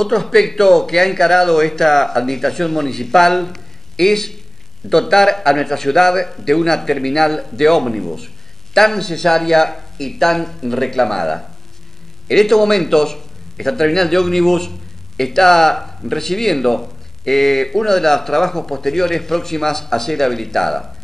Otro aspecto que ha encarado esta administración municipal es dotar a nuestra ciudad de una terminal de ómnibus tan necesaria y tan reclamada. En estos momentos, esta terminal de ómnibus está recibiendo eh, uno de los trabajos posteriores próximas a ser habilitada.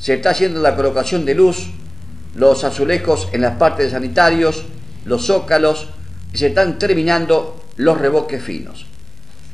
Se está haciendo la colocación de luz, los azulejos en las partes sanitarios, los zócalos, y se están terminando los reboques finos.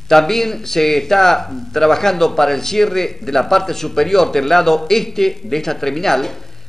También se está trabajando para el cierre de la parte superior del lado este de esta terminal,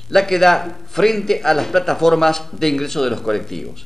la que da frente a las plataformas de ingreso de los colectivos,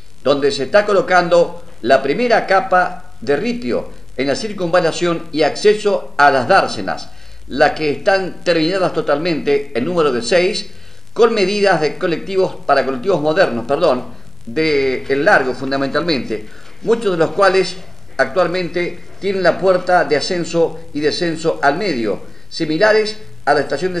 donde se está colocando la primera capa de ripio en la circunvalación y acceso a las dársenas, las que están terminadas totalmente en número de seis, con medidas de colectivos para colectivos modernos, perdón, de el largo fundamentalmente, muchos de los cuales actualmente tienen la puerta de ascenso y descenso al medio, similares a la estación de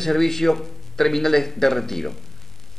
servicio terminales de retiro.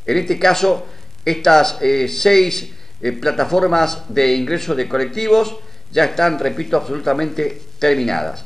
En este caso, estas eh, seis eh, plataformas de ingreso de colectivos ya están, repito, absolutamente terminadas.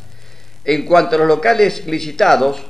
En cuanto a los locales licitados,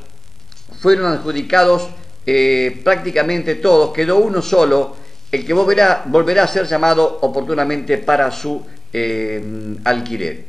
fueron adjudicados eh, prácticamente todos, quedó uno solo, el que volverá, volverá a ser llamado oportunamente para su eh, alquiler.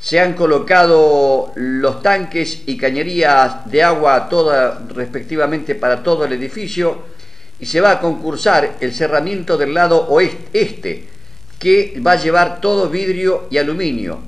Se han colocado los tanques y cañerías de agua toda, respectivamente para todo el edificio y se va a concursar el cerramiento del lado oeste, este, que va a llevar todo vidrio y aluminio,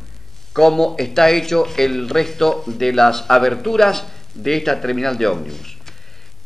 como está hecho el resto de las aberturas de esta terminal de ómnibus.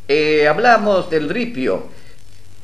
Eh, hablamos del ripio,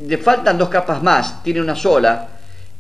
le faltan dos capas más, tiene una sola,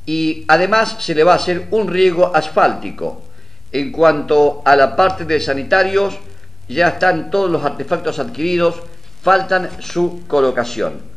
y además se le va a hacer un riego asfáltico. En cuanto a la parte de sanitarios, ya están todos los artefactos adquiridos, faltan su colocación.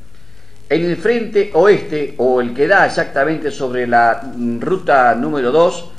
En el frente oeste, o el que da exactamente sobre la ruta número 2,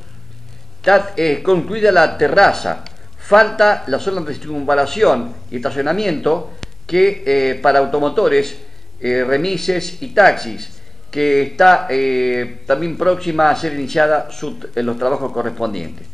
está eh, concluida la terraza. Falta la zona de circunvalación y estacionamiento que eh, para automotores, eh, remises y taxis que está eh, también próxima a ser iniciada en los trabajos correspondientes.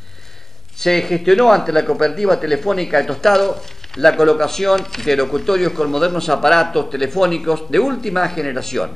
Se gestionó ante la cooperativa telefónica de Tostado la colocación de locutorios con modernos aparatos telefónicos de última generación.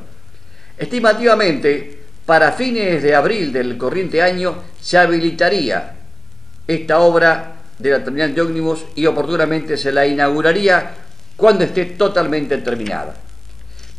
Estimativamente, para fines de abril del corriente año se habilitaría esta obra de la terminal de ómnibus y oportunamente se la inauguraría cuando esté totalmente terminada.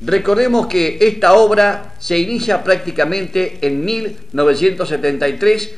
Recordemos que esta obra se inicia prácticamente en 1973,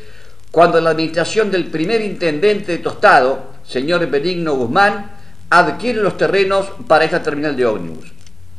cuando la administración del primer intendente de Tostado, señor Benigno Guzmán, adquiere los terrenos para esta terminal de ómnibus.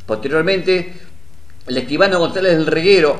Posteriormente, el escribano González del Reguero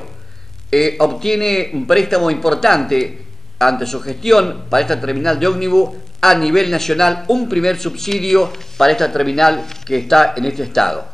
eh, obtiene un préstamo importante ante su gestión para esta terminal de ómnibus a nivel nacional, un primer subsidio para esta terminal que está en este estado.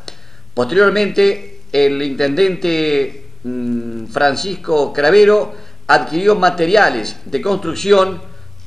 Posteriormente, el intendente mm, Francisco Cravero adquirió materiales de construcción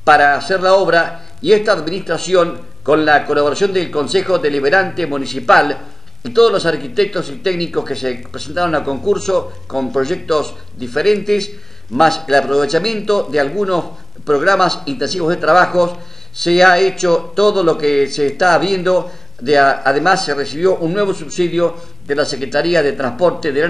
para hacer la obra y esta administración, con la colaboración del Consejo Deliberante Municipal y todos los arquitectos y técnicos que se presentaron a concurso con proyectos diferentes, más el aprovechamiento de algunos programas intensivos de trabajos, se ha hecho todo lo que se está viendo además, se recibió un nuevo subsidio de la Secretaría de Transporte de la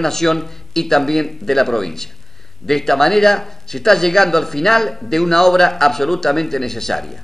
Nación y también de la provincia. De esta manera, se está llegando al final de una obra absolutamente necesaria.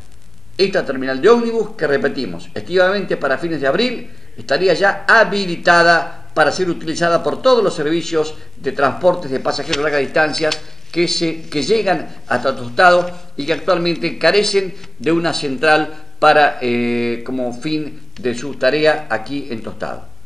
Esta terminal de ómnibus, que repetimos, estimamente para fines de abril, estaría ya habilitada para ser utilizada por todos los servicios de transportes de pasajeros de larga distancia que, se, que llegan hasta Tostado y que actualmente carecen de una central para, eh, como fin de su tarea aquí en Tostado.